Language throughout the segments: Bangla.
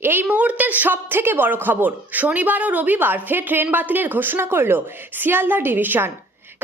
এই মুহূর্তের সব থেকে বড় খবর, শনিবার ও রবিবার ফের ট্রেন বাতিলের ঘোষণা করল শিয়ালদা ডিভিশন।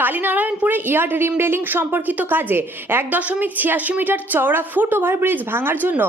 কালীনারায়ণপুরে ইয়ার্ড রিমডেলিং সম্পর্কিত কাজে এক দশমিক ছিয়াশি মিটার চওড়া ফুট ওভারব্রিজ ভাঙার জন্য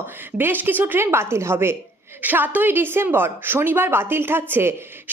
বেশ কিছু ট্রেন বাতিল হবে। সাতই ডিসেম্বর শনিবার বাতিল থাকছে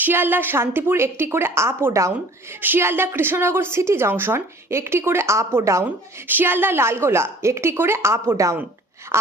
শিয়ালদা শান্তিপুর একটি করে আপ ও down, Sealdah Krishnanagar city junction একটি করে আপ ও ডাউন, শিয়ালদা লালগোলা একটি করে আপ ও ডাউন।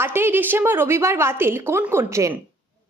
আটই ডিসেম্বর রবিবার বাতিল কোন কোন train?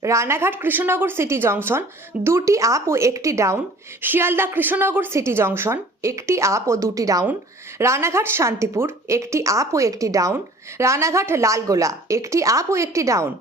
Ranaghat Krishnanagar city junction, দুটি আপ ও একটি down, Sealdah Krishnanagar city junction, একটি আপ ও দুটি ডাউন, রানাঘাট শান্তিপুর, একটি আপ ও একটি ডাউন, রানাঘাট লালগোলা, একটি আপ ও একটি ডাউন,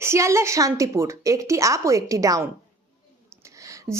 শিয়ালদা শান্তিপুর, একটি আপ ও একটি down.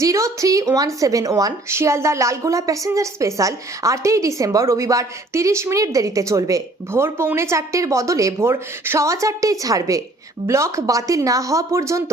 Zero three one seven one Sealdah Lalgola passenger special আটই ডিসেম্বর রবিবার তিরিশ মিনিট দেরিতে চলবে। ভোর পৌনে চারটের বদলে ভোর সওয়া চারটেই ছাড়বে। ব্লক বাতিল না হওয়া পর্যন্ত,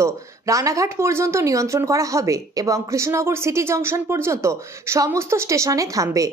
রানাঘাট পর্যন্ত নিয়ন্ত্রণ করা হবে এবং কৃষ্ণনগর সিটি জংশন পর্যন্ত সমস্ত স্টেশনে থামবে।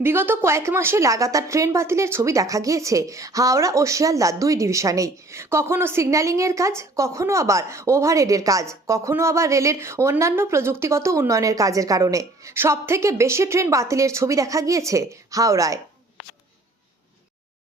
বিগত কয়েক মাসে লাগাতার ট্রেন বাতিলের ছবি দেখা গিয়েছে। হাওড়া ও শিয়ালদা দুই ডিভিশনেই। কখনো সিগন্যালিংয়ের কাজ, কখনো আবার ওভারহেডের কাজ, কখনো আবার রেলের অন্যান্য প্রযুক্তিগত উন্নয়নের কাজের কারণে। সবথেকে বেশি ট্রেন বাতিলের ছবি দেখা গিয়েছে হাওড়ায়।